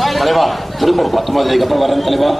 தலைவா திரும்ப ஒரு பத்தொன்பது தேதிக்கு அப்புறம் வரேன் தலைவா.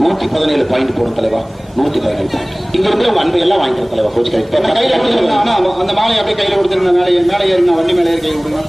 நூத்தி பதினேழு பாயிண்ட் போடும் தலைவா. நூத்தி பதினேழு பாயிண்ட் இங்க இருந்து உங்க அன்பை எல்லாம் வாங்கிக்கிற தலைவா கோச்சு கையில அந்த மாலையை அப்படியே கையில கொடுத்துருங்க மேலே மேலே ஏறி நான் வண்டி மேலே கையில் கொடுங்க.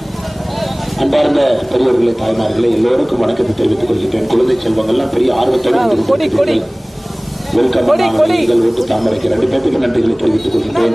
அன்பார்ந்த பெரியவர்களே தாய்மார்களே எல்லோருக்கும் வணக்கத்தை தெரிவித்துக் கொள்கிறேன் குழந்தை செல்வங்கள்லாம் பெரிய ஆர்வத்தோடு கொடி, கொடி. வெல்கம். நீங்கள் ஓட்டு தாமரைக்கு ரெண்டு பேருக்கு நன்றிகளை தெரிவித்துக் கொள்கின்றேன்.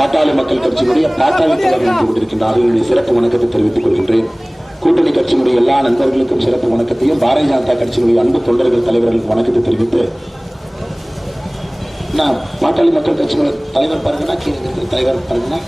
பாட்டாளி மக்கள் கட்சியினுடைய பாட்டாளி தலைவர் என்று கொண்டிருக்கின்றார்கள். என்னுடைய சிறப்பு வணக்கத்தை தெரிவித்துக் கொள்கின்றேன். கூட்டணி கட்சியினுடைய எல்லா நண்பர்களுக்கும் சிறப்பு வணக்கத்தையும் பாரதிய ஜனதா கட்சியினுடைய அன்பு தொண்டர்கள் தலைவர்களுக்கு வணக்கத்தை தெரிவித்து நான் பாட்டாளி மக்கள் கட்சியினுடைய தலைவர் பாருங்கன்னா கீழே தலைவர் பாருங்கன்னா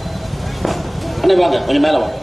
அண்ணே வாங்க கொஞ்சம் மேல வாங்க.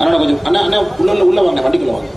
அண்ணா கொஞ்சம் அண்ணா அண்ணா உள்ள உள்ள வாங்க வண்டிக்குள்ள வாங்க.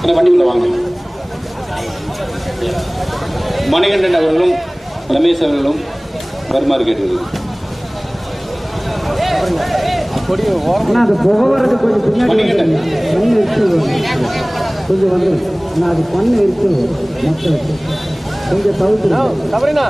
அண்ணா வண்டிக்குள்ள வாங்க. மணிகண்டன் அவர்களும் ரமேஷ் அவர்களும் வருமாறு கேட்டுள்ளது அண்ணா அது புகை வர்றது கொஞ்சம் பின்னாடி மணிகண்டன். மண் இருக்கு கொஞ்சம் வந்து அண்ணா அது பண்ணு இருக்கு மக்கள் கொஞ்சம் தவிர்த்து தவறினா?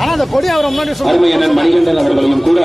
ஆனா அந்த கொடி அவர் முன்னாடி சொல்லு அருமை அண்ணன் மணிகண்டன் அவர்களையும் கூட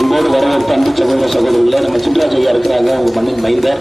அன்போடு வரவேற்பு அன்பு சகோதர சகோதரிகளே நம்ம சின்ராஜ் ஐயா இருக்கிறாங்க உங்க மண்ணின் மைந்தர்.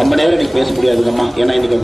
ரொம்ப நேரம் இன்னைக்கு பேச முடியாதுங்கம்மா. ஏன்னா இன்னைக்கு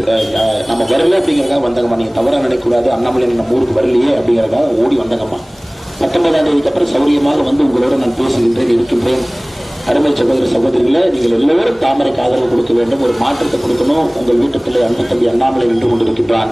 நம்ம வரல அப்படிங்கிறதுக்காக வந்தங்கம்மா. நீங்க தவறா நினைக்கக்கூடாது. அண்ணாமலை நம்ம ஊருக்கு வரலையே அப்படிங்கிறதுக்காக ஓடி வந்தங்கம்மா. பத்தொன்பதாம் தேதிக்கு அப்புறம் சௌரியமாக வந்து உங்களோட நான் பேசுகின்றேன் இருக்கின்றேன் அருமை சகோதர சகோதரிகளை நீங்கள் எல்லோரும் தாமரைக்கு ஆதரவு கொடுக்க வேண்டும் ஒரு மாற்றத்தை கொடுக்கணும். உங்கள் வீட்டு பிள்ளை அன்பு தம்பி அண்ணாமலை நின்று கொண்டிருக்கின்றான்.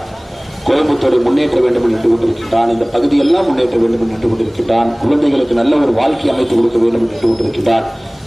கோயம்புத்தூரை முன்னேற்ற வேண்டும் என்று நின்று கொண்டிருக்கின்றான். இந்த பகுதியெல்லாம் முன்னேற்ற வேண்டும் என்று நின்று கொண்டிருக்கின்றான். குழந்தைகளுக்கு நல்ல ஒரு வாழ்க்கை அமைத்து கொடுக்க வேண்டும் என்று நின்று கொண்டிருக்கின்றான்.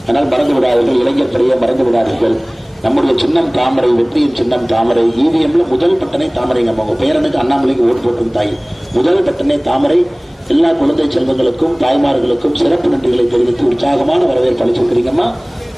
ஆனால் மறந்து விடாதீர்கள் இளைஞர் மறந்து விடாதீர்கள். நம்முடைய சின்னம் தாமரை வெற்றியின் சின்னம் தாமரை. இவிஎம்ல முதல் பட்டனை தாமரைங்க அவங்க பேரனுக்கு அண்ணாமலைக்கு ஓட்டு போட்டும் தாய் முதல் பட்டனை தாமரை எல்லா குழந்தை செல்வங்களுக்கும் தாய்மார்களுக்கும் சிறப்பு நன்றிகளை தெரிவித்து உற்சாகமான வரவேற்பு அளிச்சிருக்கிறீங்கம்மா.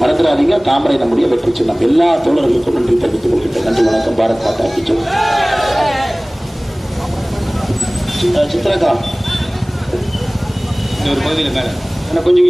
மறந்துடாதீங்க தாமரை நம்முடைய வெற்றி சின்னம். எல்லா தோழர்களுக்கும் நன்றி தெரிவித்துக் கொள்கின்றேன். நன்றி வணக்கம். பாரத் மாதா கி சித்ராக்கா ஒரு பகுதியில் மேலே. அண்ணா கொஞ்சம்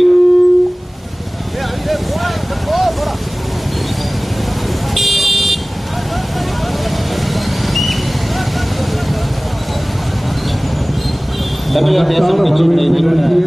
தமிழக தேசம்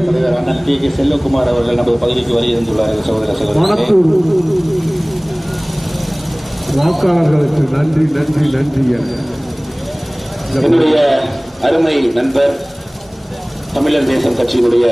தலைவர் அண்ணன் கே கே செல்வகுமார் அவர்கள் நமது பகுதிக்கு வருகை தந்துள்ளார்கள் சகோதர சகோதரர்களே வாக்காளர்களுக்கு நன்றி நன்றி நன்றி என்னுடைய அருமை நண்பர் தமிழர் தேசம் கட்சியினுடைய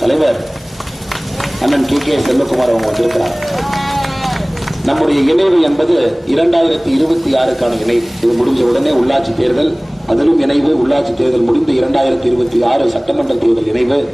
தலைவர் அண்ணன் கே கே செல்வகுமார் அவங்க வந்திருக்கிறார். நம்முடைய இணைவு என்பது இரண்டாயிரத்தி இருபத்தி ஆறுக்கான இணைவு. இது முடிஞ்ச உடனே உள்ளாட்சி தேர்தல். அதிலும் இணைவு உள்ளாட்சி தேர்தல் முடிந்த இரண்டாயிரத்தி இருபத்தி ஆறு சட்டமன்ற தேர்தல் இணைவு.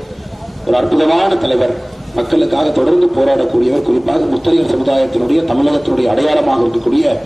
ஒரு அற்புதமான தலைவர். மக்களுக்காக தொடர்ந்து போராடக்கூடியவர் குறிப்பாக முத்தரையர் சமுதாயத்தினுடைய தமிழகத்தினுடைய அடையாளமாக இருக்கக்கூடிய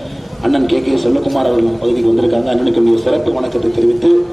அண்ணன் கே. கே. செல்லகுமார் அவர்கள் பகுதிக்கு வந்திருக்காங்க. அண்ணனுக்கு என்னுடைய சிறப்பு வணக்கத்தை தெரிவித்து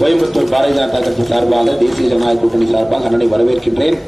கோயம்புத்தூர் பாரதிய ஜனதா கட்சி சார்பாக தேசிய ஜனநாயக கூட்டணி சார்பாக அண்ணனை வரவேற்கின்றேன்.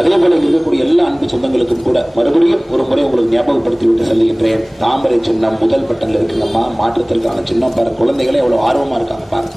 அதே போல இருக்கக்கூடிய எல்லா அன்பு சொந்தங்களுக்கும் கூட மறுபடியும் ஒரு முறை உங்களுக்கு ஞாபகப்படுத்தி விட்டு செல்லுகின்றேன் தாமரை சின்னம் முதல் பட்டன்ல இருக்குங்கம்மா. மாற்றத்திற்கான சின்னம் பாருங்க. குழந்தைகளே எவ்வளவு ஆர்வமா இருக்காங்க பாருங்க.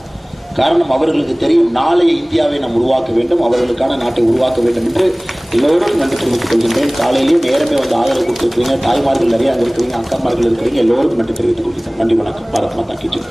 காரணம் அவர்களுக்கு தெரியும். நாளைய இந்தியாவை நாம் உருவாக்க வேண்டும். அவர்களுக்கான நாட்டை உருவாக்க வேண்டும் என்று எல்லோரும் நன்றி தெரிவித்துக் கொள்கின்றேன். காலையிலேயே நேரமே வந்து ஆதரவு கொடுத்திருக்கீங்க தாய்மார்கள் நிறைய அங்க இருக்கிறீங்க. அக்காமார்கள் இருக்கிறீங்க. எல்லோருக்கும் நன்றி தெரிவித்துக் கொள்கிறேன் நன்றி வணக்கம். பாரத் மாதா கி ஜெய்.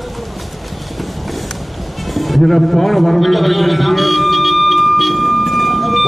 சிறப்பான வரவேற்பு.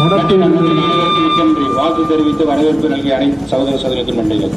மணத்தூர் நன்றி வாழ்த்து தெரிவித்து வரவேற்பு நல்கிய அனைத்து சகோதர சகோதரர்களுக்கும் நன்றிகள்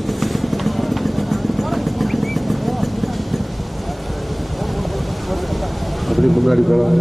அப்படி முன்னாடி போலாம்.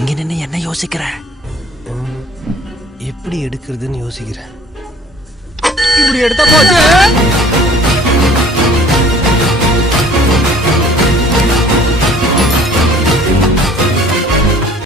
இங்க நின்று என்ன யோசிக்கிற? எப்படி எடுக்கிறதுன்னு யோசிக்கிறேன். இப்படி எடுத்தா போச்சு.